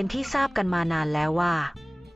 เป็นที่ทราบกันมานานแล้วว่า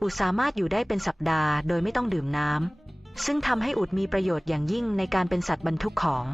อุดสามารถอยู่ได้เป็นสัปดาห์โดยไม่ต้องดื่มน้ำซึ่งทำให้อุดมีประโยชน์อย่างยิ่งในการเป็นสัตว์บรรทุกของ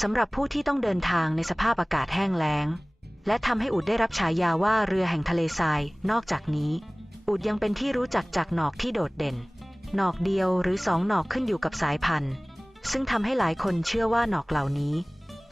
สำหรับผู้ที่ต้องเดินทางในสภาพอากาศแห้งแล้ง และทำให้อุดได้รับฉายาว่าเรือแห่งทะเลทราย นอกจากนี้ อุดยังเป็นที่รู้จักจากหนอกที่โดดเด่น หนอกเดียวหรือสองหนอกขึ้นอยู่กับสายพันธุ์ ซึ่งทำให้หลายคนเชื่อว่าหนอกเหล่านี้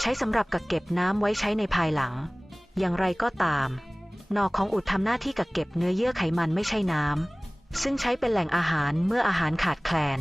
ใช้สำหรับกักเก็บน้ำไว้ใช้ในภายหลัง อย่างไรก็ตาม นอกของอุดทำหน้าที่กักเก็บเนื้อเยื่อไขมันไม่ใช่น้ำ ซึ่งใช้เป็นแหล่งอาหารเมื่ออาหารขาดแคลน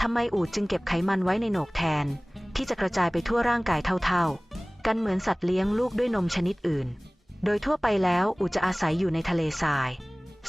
ทำไมอูดจึงเก็บไขมันไว้ในโหนกแทน ที่จะกระจายไปทั่วร่างกายเท่าๆ กันเหมือนสัตว์เลี้ยงลูกด้วยนมชนิดอื่น โดยทั่วไปแล้วอูดจะอาศัยอยู่ในทะเลทราย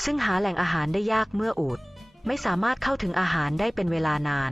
ซึ่งหาแหล่งอาหารได้ยากเมื่ออูด ไม่สามารถเข้าถึงอาหารได้เป็นเวลานาน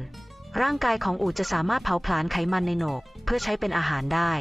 ร่างกายของอูดจะสามารถเผาผลาญไขมันในโหนก เพื่อใช้เป็นอาหารได้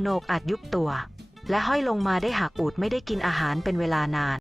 โหนกอาจยุบตัว และห้อยลงมาได้หากอูดไม่ได้กินอาหารเป็นเวลานาน